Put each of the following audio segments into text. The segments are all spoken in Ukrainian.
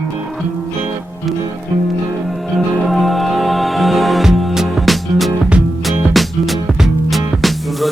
Доброго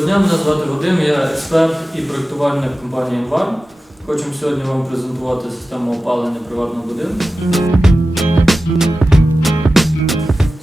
дня, мене звати Вадим, я експерт і проєктувальник компанії Envarm. Хочемо сьогодні вам презентувати систему опалення приватного будинку.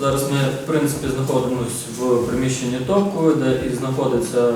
Зараз ми, в принципі, знаходимося в приміщенні топку, де і знаходиться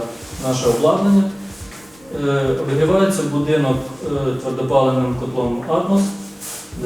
наше обладнання. Е, Обігрівається будинок е, твердопаливним котлом Atmos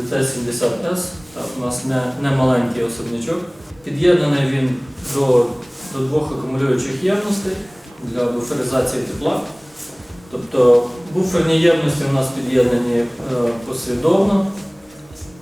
DC70S. Так, у нас не, не маленький особнячок. Під'єднаний він до, до двох акумулюючих ємностей для буферизації тепла. Тобто буферні ємності у нас під'єднані е, послідовно.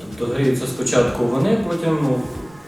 Тобто гріються спочатку вони, потім, ну,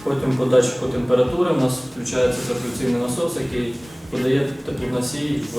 потім по датчику температури у нас включається циркуляційний насос, який подає теплоносій в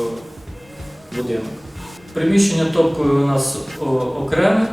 будинок. Приміщення топкою у нас окреме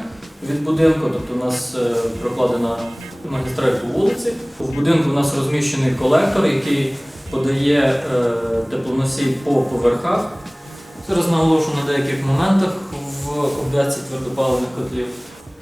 від будинку, тобто у нас е, прокладена магістраль по вулиці. В будинку у нас розміщений колектор, який подає е, теплоносій по поверхах. Зараз наголошу на деяких моментах в обв'язці твердопаливних котлів.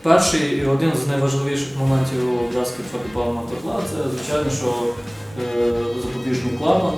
Перший і один з найважливіших моментів обв'язки твердопаливного котла це, звичайно, що е, запобіжний клапан.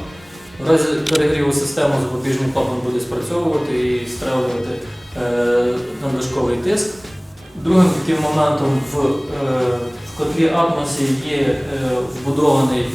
В разі перегріву системи запобіжний клапан буде спрацьовувати і стрелювати надлишковий тиск. Другим таким моментом в, е, в котлі Атмосі є е, вбудований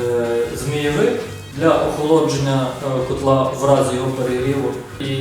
е, змієвик для охолодження котла в разі його перегріву і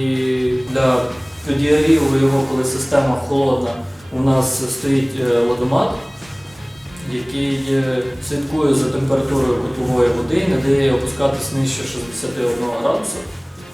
для підігріву його, коли система холодна, у нас стоїть ладомат, який слідкує за температурою котлової води і не дає опускатись нижче 61 градуса.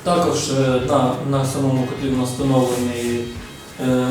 Також на, на самому котлі встановлений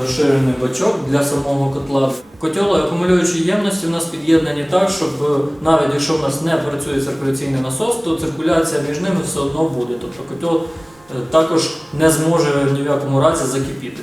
розширений бачок для самого котла. Котел акумулюючі ємності у нас під'єднані так, щоб е, навіть якщо в нас не працює циркуляційний насос, то циркуляція між ними все одно буде. Тобто котел е, також не зможе в якому разі закипіти.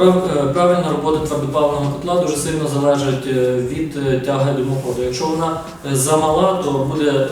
Е, Правильна робота твердопаливного котла дуже сильно залежить е, від е, тяги димоходу. Якщо вона замала, то буде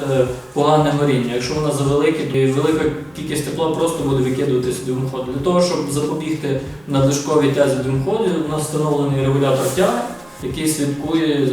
погане горіння. Якщо вона завелика, то велика кількість тепла просто буде викидуватися димоходу. Для того, щоб запобігти надлишковій тязі димоходу, у нас встановлений регулятор тяги, який слідкує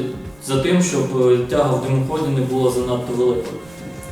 за тим, щоб тяга в димоході не була занадто великою.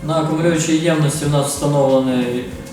На акумулюючій ємності у нас встановлена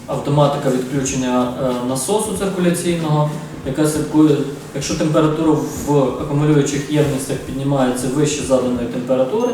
автоматика відключення насосу циркуляційного, яка слідкує, якщо температура в акумулюючих ємностях піднімається вище заданої температури,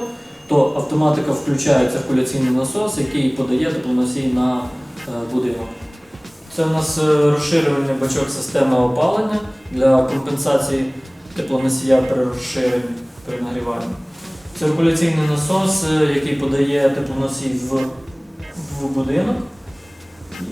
то автоматика включає циркуляційний насос, який подає теплоносій на е, будинок. Це у нас е, розширювальний бачок системи опалення для компенсації теплоносія при розширенні при нагріванні. Циркуляційний насос, е, який подає теплоносій в, в будинок.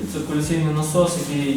І циркуляційний насос, який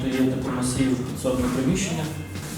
подає теплоносій в підсобне приміщення.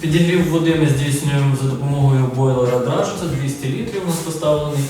Підігрів води ми здійснюємо за допомогою бойлера драж, це 200 літрів у нас поставлений.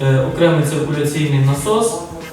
Е, Окремий циркуляційний насос,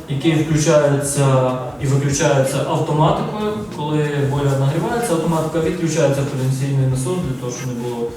який включається і виключається автоматикою. Коли бойлер нагрівається, автоматика відключає циркуляційний насос для того, щоб не було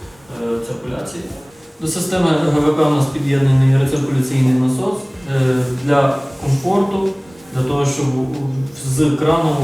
е, циркуляції. До системи ГВП у нас під'єднаний рециркуляційний насос е, для комфорту, для того, щоб з крану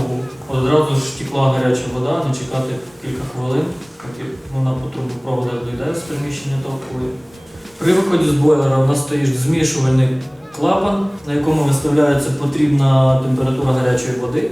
одразу ж тікла гаряча вода, не чекати кілька хвилин, як вона по трубопроводах дійде з приміщення топкової. При виході з бойлера в нас стоїть змішувальний клапан, на якому виставляється потрібна температура гарячої води.